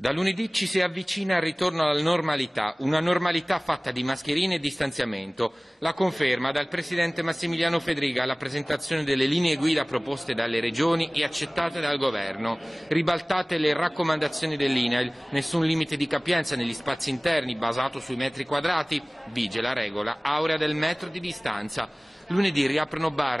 Da lunedì ci si avvicina al ritorno alla normalità, una normalità fatta di mascherine e distanziamento. La conferma dal Presidente Massimiliano Fedriga alla presentazione delle linee guida proposte dalle Regioni e accettate dal Governo. Ribaltate le raccomandazioni dell'INAIL, nessun limite di capienza negli spazi interni basato sui metri quadrati, vige la regola, aurea del metro di distanza. Lunedì riaprono bar,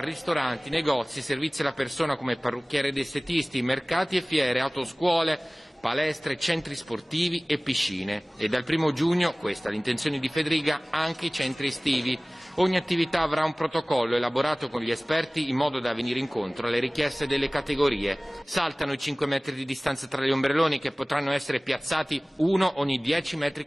ristoranti, negozi, servizi alla persona come parrucchiere ed estetisti, mercati e fiere, autoscuole, palestre, centri sportivi e piscine e dal 1 giugno, questa l'intenzione di Federica, anche i centri estivi. Ogni attività avrà un protocollo elaborato con gli esperti in modo da venire incontro alle richieste delle categorie. Saltano i 5 metri di distanza tra gli ombrelloni che potranno essere piazzati uno ogni 10 metri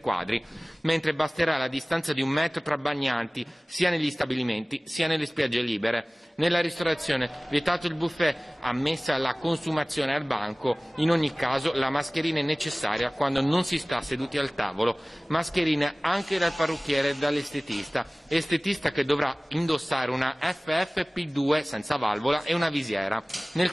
quadri, mentre basterà la distanza di un metro tra bagnanti sia negli stabilimenti sia nelle spiagge libere. Nella ristorazione vietato il buffet, ammessa la consumazione al banco. In ogni caso la mascherina è necessaria quando non si sta seduti al tavolo. Mascherina anche dal parrucchiere e dall'estetista. Estetista che dovrà indossare una FFP2 senza valvola e una visiera. Nel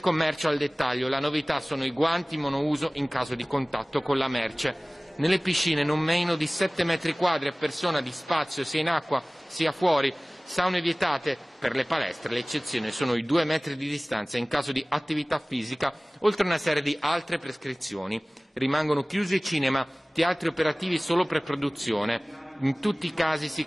commercio al dettaglio la novità sono i guanti monouso in caso di contatto con la merce. Nelle piscine non meno di 7 metri quadri a persona di spazio sia in acqua sia fuori Saune vietate per le palestre, l'eccezione sono i due metri di distanza in caso di attività fisica, oltre a una serie di altre prescrizioni. Rimangono chiusi cinema, teatri operativi solo per produzione. In tutti i casi si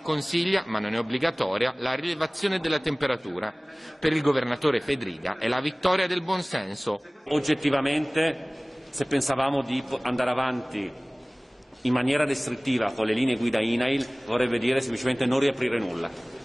consiglia, ma non è obbligatoria, la rilevazione della temperatura. Per il governatore Fedriga è la vittoria del buonsenso. Oggettivamente, se pensavamo di andare avanti in maniera restrittiva con le linee guida INAIL, vorrebbe dire semplicemente non riaprire nulla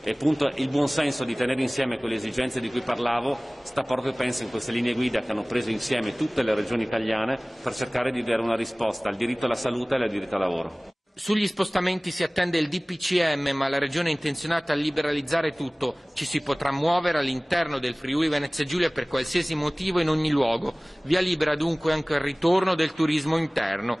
e appunto il buonsenso di tenere insieme quelle esigenze di cui parlavo sta proprio, penso, in queste linee guida che hanno preso insieme tutte le regioni italiane per cercare di dare una risposta al diritto alla salute e al diritto al lavoro. Sugli spostamenti si attende il DPCM, ma la Regione è intenzionata a liberalizzare tutto. Ci si potrà muovere all'interno del Friuli Venezia Giulia per qualsiasi motivo in ogni luogo. Via libera dunque anche il ritorno del turismo interno.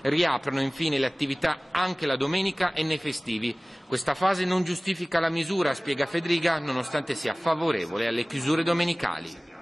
Riaprono infine le attività anche la domenica e nei festivi. Questa fase non giustifica la misura, spiega Federica, nonostante sia favorevole alle chiusure domenicali.